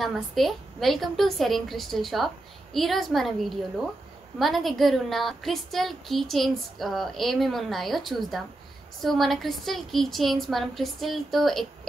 నమస్తే welcome to Serene Crystal Shop. ఈరోజు మన వీడియోలో మన దగ్గర ఉన్న క్రిస్టల్ కీ చైన్స్ ఏమేమి ఉన్నాయో చూద్దాం. సో మన క్రిస్టల్ కీ చైన్స్ మనం క్రిస్టల్తో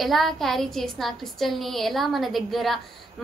ఎలా క్యారీ చేసిన క్రిస్టల్ని ఎలా మన దగ్గర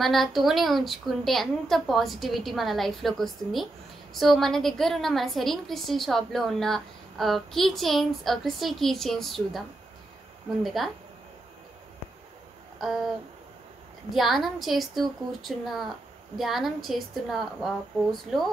మనతోనే ఉంచుకుంటే అంత పాజిటివిటీ మన లైఫ్లోకి వస్తుంది. సో మన దగ్గర ఉన్న మన సెరీన్ క్రిస్టల్ షాప్లో ఉన్న key chains crystal key chains చూద్దాం. ముందుగా ధ్యానం చేస్తూ కూర్చున్న ధ్యానం చేస్తున్న పోజ్లో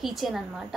కీచెన్ అనమాట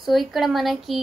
సో ఇక్కడ మనకి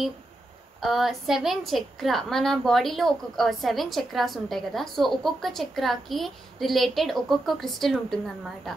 సెవెన్ చక్ర మన బాడీలో ఒక్కొక్క సెవెన్ చక్రాస్ ఉంటాయి కదా. సో ఒక్కొక్క చక్రాకి రిలేటెడ్ ఒక్కొక్క క్రిస్టల్ ఉంటుందన్నమాట.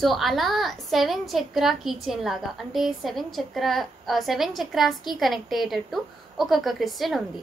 సో అలా సెవెన్ చక్ర కీచెన్ లాగా అంటే సెవెన్ చక్ర సెవెన్ చక్రాస్కి కనెక్ట్ అయ్యేటట్టు ఒక్కొక్క క్రిస్టల్ ఉంది.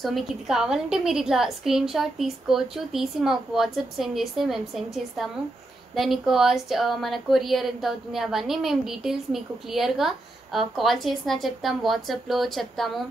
సో మీకు ఇది కావాలంటే మీరు ఇట్లా స్క్రీన్ షాట్ తీసుకోవచ్చు. తీసి మాకు వాట్సాప్ సెండ్ చేస్తే మేము సెండ్ చేస్తాము. దాని కాస్ట్ మన కొరియర్ ఎంత అవుతుంది అవన్నీ మేము డీటెయిల్స్ మీకు క్లియర్గా కాల్ చేసినా చెప్తాం వాట్సాప్లో చెప్తాము.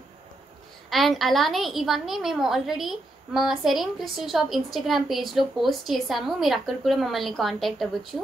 అండ్ అలానే ఇవన్నీ మేము ఆల్రెడీ మా సెరీన్ క్రిస్టల్ షాప్ ఇన్స్టాగ్రామ్ పేజ్లో పోస్ట్ చేశాము. మీరు అక్కడ కూడా మమ్మల్ని కాంటాక్ట్ అవ్వచ్చు.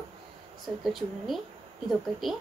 సో ఇక్కడ చూడండి. ఇదొకటి.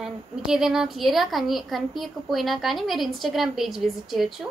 అండ్ మీకు ఏదైనా క్లియర్గా కని కనిపించకపోయినా కానీ మీరు ఇన్స్టాగ్రామ్ పేజ్ విజిట్ చేయొచ్చు.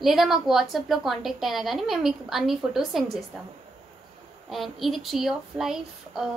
లేదా మాకు వాట్సాప్లో కాంటాక్ట్ అయినా కానీ మేము మీకు అన్ని ఫొటోస్ సెండ్ చేస్తాము. అండ్ ఇది ట్రీ ఆఫ్ లైఫ్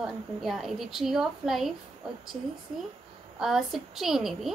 అనుకుంటా ఇది ట్రీ ఆఫ్ లైఫ్ వచ్చేసి uh, సిట్రిన్ ఇది.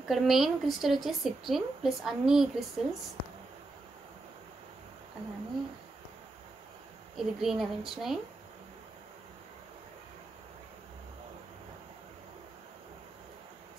ఇక్కడ మెయిన్ క్రిస్టల్ వచ్చేసి సిట్రిన్ ప్లస్ అన్ని క్రిస్టల్స్ అలానే ఇది గ్రీన్ అవెంచ్ నైన్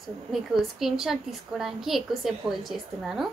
సో మీకు స్క్రీన్ షాట్ తీసుకోవడానికి ఎక్కువసేపు హోల్డ్ చేస్తున్నాను.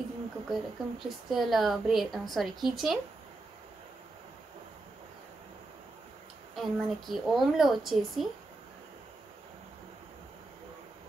ఇది ఇంకొక రకం క్రిస్టల్ బ్రే సారీ కీ చైన్ అండ్ మనకి ఓమ్లో వచ్చేసి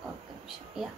ఒక నిమిషం. యా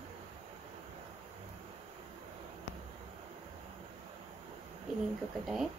ఇది ఇంకొక టైప్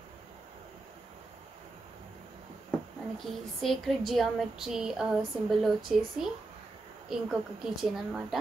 మనకి సీక్రెట్ జియోమెట్రీ సింబల్లో వచ్చేసి ఇంకొక కిచెన్ అనమాట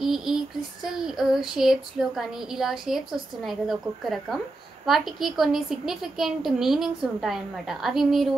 ఈ ఈ క్రిస్టల్ షేప్స్లో uh, కానీ ఇలా షేప్స్ వస్తున్నాయి కదా ఒక్కొక్క రకం. వాటికి కొన్ని సిగ్నిఫికెంట్ మీనింగ్స్ ఉంటాయన్నమాట. అవి మీరు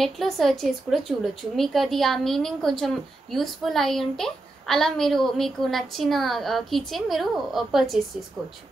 నెట్లో సెర్చ్ చేసి కూడా చూడొచ్చు. మీకు అది ఆ మీనింగ్ కొంచెం యూస్ఫుల్ అయి ఉంటే అలా మీరు మీకు నచ్చిన uh, కిచెన్ మీరు uh, పర్చేస్ చేసుకోవచ్చు.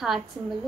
Heart symbol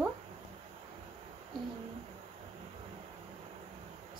Hmm.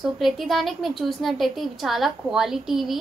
సో ప్రతిదానికి మీరు చూసినట్టయితే ఇవి చాలా క్వాలిటీవి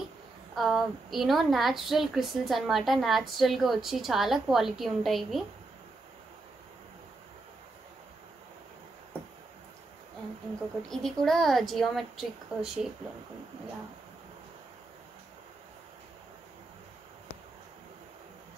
యూనో న్యాచురల్ క్రిస్టల్స్ అనమాట న్యాచురల్గా వచ్చి చాలా క్వాలిటీ ఉంటాయి ఇవి. ఇంకొకటి ఇది కూడా జియోమెట్రిక్ షేప్లో అనుకుంటున్నా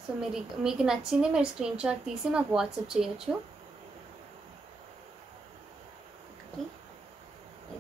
సో మీరు మీకు నచ్చింది మీరు స్క్రీన్ షాట్ తీసి మాకు వాట్సాప్ చేయొచ్చు.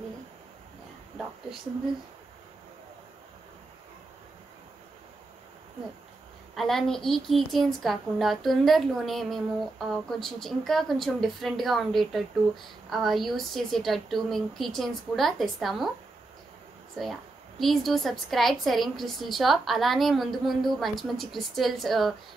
ఇది డాక్టర్ సింబల్ అలానే ఈ కీ చైన్స్ కాకుండా తొందరలోనే మేము కొంచెం ఇంకా కొంచెం డిఫరెంట్గా ఉండేటట్టు యూస్ చేసేటట్టు మేము కీ చైన్స్ కూడా తెస్తాము. So yeah please do subscribe Serene Crystal Shop అలానే ముందు ముందు మంచి మంచి క్రిస్టల్స్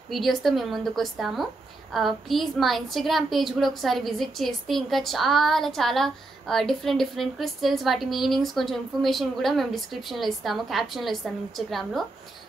వీడియోస్తో uh, మేము ముందుకు వస్తాము ప్లీజ్ uh, మా ఇన్స్టాగ్రామ్ పేజ్ కూడా ఒకసారి విజిట్ చేస్తే ఇంకా చాలా చాలా డిఫరెంట్ డిఫరెంట్ క్రిస్టల్స్ వాటి మీనింగ్స్ కొంచెం ఇన్ఫర్మేషన్ కూడా మేము డిస్క్రిప్షన్లో ఇస్తాము క్యాప్షన్లో ఇస్తాము ఇన్స్టాగ్రామ్లో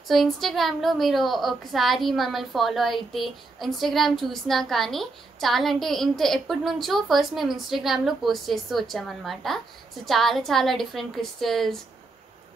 సో ఇన్స్టాగ్రామ్లో మీరు ఒకసారి మమ్మల్ని ఫాలో అయితే ఇన్స్టాగ్రామ్ చూసినా కానీ చాలా అంటే ఇంత ఎప్పటి నుంచో ఫస్ట్ మేము ఇన్స్టాగ్రామ్లో పోస్ట్ చేస్తూ వచ్చామన్నమాట. సో చాలా చాలా డిఫరెంట్ క్రిస్టల్స్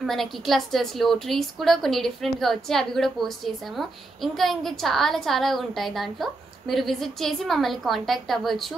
మనకి క్లస్టర్స్లో ట్రీస్ కూడా కొన్ని డిఫరెంట్గా వచ్చాయి అవి కూడా పోస్ట్ చేసాము ఇంకా ఇంకా చాలా చాలా ఉంటాయి దాంట్లో. మీరు విజిట్ చేసి మమ్మల్ని కాంటాక్ట్ అవ్వచ్చు.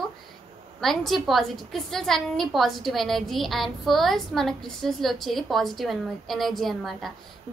మంచి పాజిటివ్ క్రిస్టల్స్ అన్ని పాజిటివ్ ఎనర్జీ అండ్ ఫస్ట్ మన క్రిస్టల్స్లో వచ్చేది పాజిటివ్ ఎనర్జీ అనమాట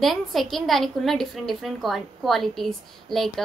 దెన్ సెకండ్ దానికి ఉన్న డిఫరెంట్ డిఫరెంట్ క్వాలిటీస్ లైక్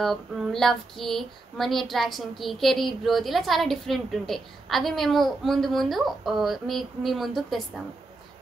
లవ్కి మనీ అట్రాక్షన్కి కెరీర్ గ్రోత్ ఇలా చాలా డిఫరెంట్ ఉంటాయి. అవి మేము ముందు ముందు uh, మీ మీ ముందుకు తెస్తాము.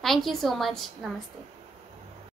థ్యాంక్ యూ సో మచ్ నమస్తే